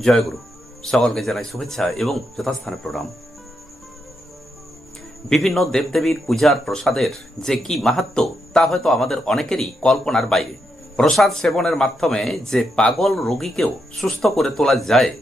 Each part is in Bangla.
জয়গুরু সকলকে জানাই শুভেচ্ছা এবং যথাস্থানে প্রণাম। বিভিন্ন দেবদেবীর পূজার প্রসাদের যে কি মাহাত্ম, তা হয়তো আমাদের অনেকেরই কল্পনার বাইরে। প্রসাদ সেবনের মাধ্যমে যে পাগল রোগীকেও সুস্থ করে তোলা যায়,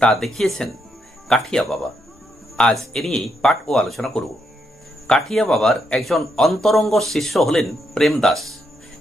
তা দেখিয়েছেন কাঠিয়া বাবা। আজ এ নিয়েই পাঠ ও আলোচনা করব। কাঠিয়া বাবার একজন অন্তরঙ্গ শিষ্য হলেন প্রেম দাস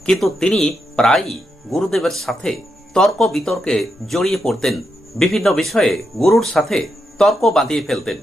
কিন্তু তিনি প্রায়ই গুরুদেবের সাথে তর্ক বিতর্কে জড়িয়ে পড়তেন। বিভিন্ন বিষয়ে গুরুর সাথে তর্ক বাঁধিয়ে ফেলতেন।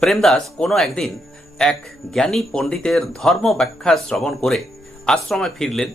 প্রেমদাস কোনো একদিন এক জ্ঞানী পণ্ডিতের ধর্ম ব্যাখ্যা শ্রবণ করে আশ্রমে ফিরলেন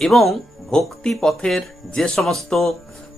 এবং ভক্তি পথের যে সমস্ত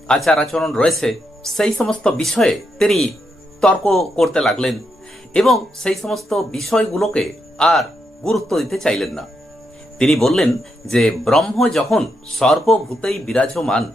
আচার আচরণ রয়েছে, সেই সমস্ত বিষয়ে তিনি তর্ক করতে লাগলেন এবং সেই সমস্ত বিষয়গুলোকে আর গুরুত্ব দিতে চাইলেন না। তিনি বললেন যে, ব্রহ্ম যখন সর্বভূতেই বিরাজমান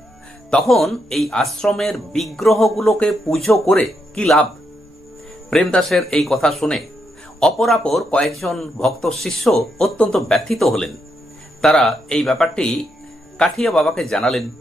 তখন এই আশ্রমের বিগ্রহগুলোকে পুজো করে কি লাভ? প্রেমদাসের এই কথা শুনে অপরাপর কয়েকজন ভক্ত শিষ্য অত্যন্ত ব্যথিত হলেন। তারা এই ব্যাপারটি কাঠিয়া বাবাকে জানালেন।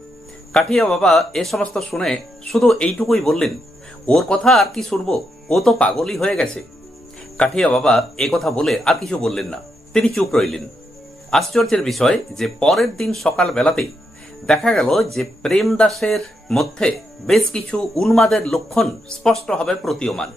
কাঠিয়া বাবা এ সমস্ত শুনে শুধু এইটুকুই বললেন, ওর কথা আর কি শুনব? ও তো পাগলই হয়ে গেছে। কাঠিয়া বাবা এ কথা বলে আর কিছু বললেন না। তিনি চুপ রইলেন। আশ্চর্যের বিষয় যে পরের দিন সকাল বেলাতেই দেখা গেল যে প্রেমদাসের মধ্যে বেশ কিছু উন্মাদের লক্ষণ স্পষ্টভাবে প্রতীয়মান।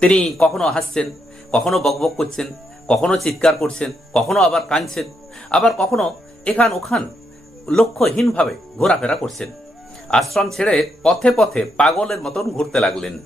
তিনি কখনো হাসছেন, কখনো বকবক করছেন, কখনো চিৎকার করছেন, কখনো আবার কাঁদছেন, আবার কখনো এখান ওখান লক্ষ্যহীনভাবে ঘোরাফেরা করছেন। আশ্রম ছেড়ে পথে পথে পাগলের মতন ঘুরতে লাগলেন।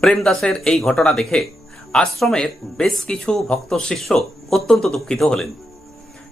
প্রেমদাসের এই ঘটনা দেখে আশ্রমের বেশ কিছু ভক্ত শিষ্য অত্যন্ত দুঃখিত হলেন।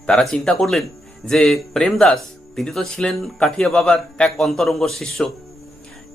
তারা চিন্তা করলেন যে প্রেমদাস তিনি তো ছিলেন কাঠিয়া বাবার এক অন্তরঙ্গ শিষ্য।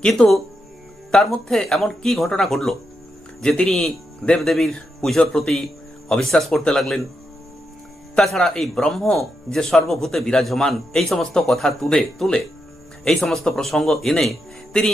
কিন্তু তার মধ্যে এমন কি ঘটনা ঘটল যে তিনি দেবদেবীর পুজোর প্রতি অবিশ্বাস করতে লাগলেন? তাছাড়া এই ব্রহ্ম যে সর্বভূতে বিরাজমান, এই সমস্ত কথা তুলে তুলে, এই সমস্ত প্রসঙ্গ এনে তিনি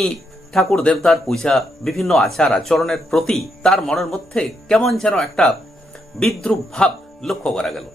ঠাকুর দেবতার পূজা, বিভিন্ন আচার আচরণের প্রতি তার মনের মধ্যে কেমন যেন একটা বিদ্রুপ ভাব লক্ষ্য করা গেল।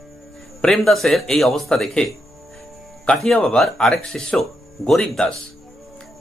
প্রেমদাসের এই অবস্থা দেখে কাঠিয়া বাবার আরেক শিষ্য গরিব দাস।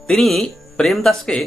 তিনি প্রেম দাসকে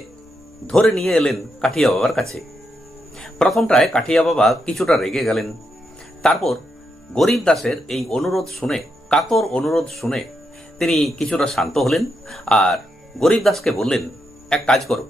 ধরে নিয়ে এলেন কাঠিয়া বাবার কাছে। প্রথমটায় কাঠিয়া বাবা কিছুটা রেগে গেলেন। তারপর গরিব দাসের এই অনুরোধ শুনে, কাতর অনুরোধ শুনে তিনি কিছুটা শান্ত হলেন আর গরিব দাসকে বললেন, এক কাজ করো।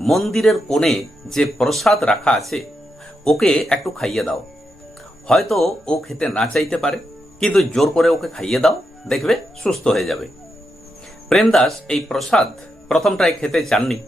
মন্দিরের কোণে যে প্রসাদ রাখা আছে, ওকে একটু খাইয়ে দাও। হয়তো ও খেতে না চাইতে পারে, কিন্তু জোর করে ওকে খাইয়ে দাও। দেখবে, সুস্থ হয়ে যাবে। প্রেমদাস এই প্রসাদ প্রথমটায় খেতে চাননি।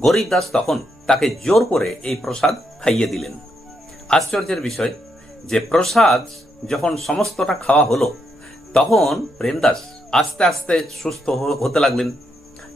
গরিব দাস তখন তাকে জোর করে এই প্রসাদ খাইয়ে দিলেন। আশ্চর্যের বিষয়, যে প্রসাদ যখন সমস্তটা খাওয়া হলো, তখন প্রেমদাস আস্তে আস্তে সুস্থ হতে লাগলেন,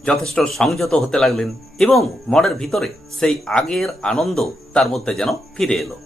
যথেষ্ট সংযত হতে লাগলেন এবং মনের ভিতরে সেই আগের আনন্দ তার মধ্যে যেন ফিরে এলো।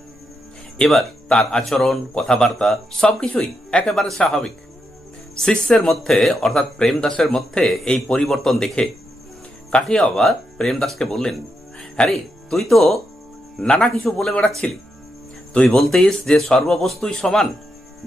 এবার তার আচরণ, কথাবার্তা সবকিছুই একেবারে স্বাভাবিক। শিষ্যের মধ্যে, অর্থাৎ প্রেমদাসের মধ্যে এই পরিবর্তন দেখে কাঠিয়া বাবা প্রেমদাসকে বললেন, হ্যারি, তুই তো নানা কিছু বলে বেড়াচ্ছিলি। তুই বলতিস যে সর্ববস্তুই সমান,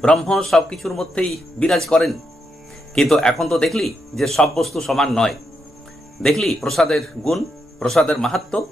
ব্রহ্ম সবকিছুর মধ্যেই বিরাজ করেন। কিন্তু এখন তো দেখলি যে সব বস্তু সমান নয়। দেখলি প্রসাদের গুণ, প্রসাদের মাহাত্ম?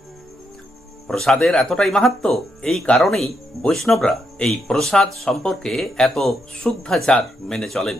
প্রসাদের এতটাই মাহাত্ম, এই কারণেই বৈষ্ণবরা এই প্রসাদ সম্পর্কে এত শুদ্ধাচার মেনে চলেন।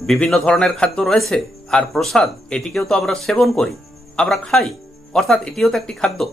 বিভিন্ন ধরনের খাদ্য রয়েছে, আর প্রসাদ এটিকেও তো আমরা সেবন করি, আমরা খাই, অর্থাৎ এটিও তো একটি খাদ্য।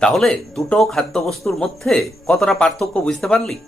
তাহলে দুটো খাদ্যবস্তুর মধ্যে কতটা পার্থক্য বুঝতে পারলি?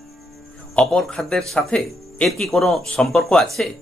অপর খাদ্যের সাথে এর কি কোনো সম্পর্ক আছে?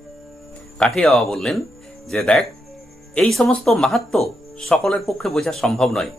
কাঠিয়া বাবা বললেন যে, দেখ, এই সমস্ত মাহাত্ম সকলের পক্ষে বোঝা সম্ভব নয়।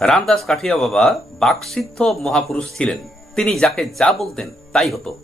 রামদাস কাঠিয়া বাবা বাকসিদ্ধ মহাপুরুষ ছিলেন। তিনি যাকে যা বলতেন তাই হতো।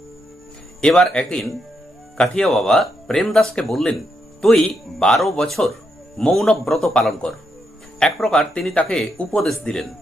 এবার একদিন কাঠিয়া বাবা প্রেমদাসকে বললেন, তুই বারো বছর মৌনব্রত পালন কর। এক প্রকার তিনি তাকে উপদেশ দিলেন।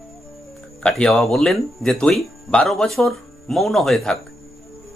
কাঠিয়া বাবা বললেন যে, তুই বারো বছর মৌন হয়ে থাক।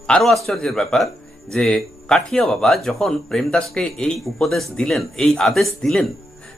আরও আশ্চর্যের ব্যাপার যে, কাঠিয়া বাবা যখন প্রেমদাসকে এই উপদেশ দিলেন, এই আদেশ দিলেন,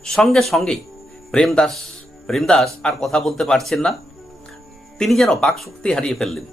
সঙ্গে সঙ্গেই প্রেমদাস প্রেমদাস আর কথা বলতে পারছেন না। তিনি যেন বাকশক্তি হারিয়ে ফেললেন।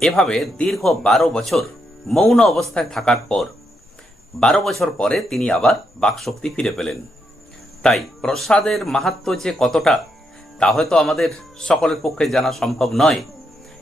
এভাবে দীর্ঘ বারো বছর মৌন অবস্থায় থাকার পর, বারো বছর পরে তিনি আবার বাকশক্তি ফিরে পেলেন। তাই প্রসাদের মাহাত্ম যে কতটা, তা হয়তো আমাদের সকলের পক্ষে জানা সম্ভব নয়।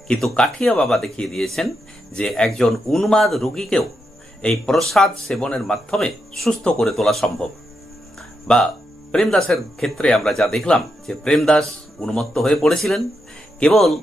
কিন্তু কাঠিয়া বাবা দেখিয়ে দিয়েছেন যে একজন উন্মাদ রুগীকেও এই প্রসাদ সেবনের মাধ্যমে সুস্থ করে তোলা সম্ভব। বা প্রেমদাসের ক্ষেত্রে আমরা যা দেখলাম যে প্রেমদাস উন্মত্ত হয়ে পড়েছিলেন, কেবল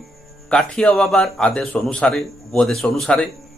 কাঠিয়া বাবার আদেশ অনুসারে, উপদেশ অনুসারে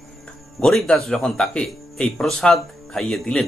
গরিবদাস যখন তাকে এই প্রসাদ খাইয়ে দিলেন,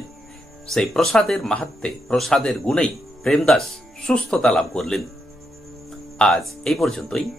সেই প্রসাদের মাহাত্মে, প্রসাদের গুণেই প্রেমদাস সুস্থতা লাভ করলেন। আজ এই পর্যন্তই।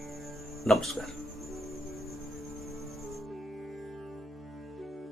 নমস্কার।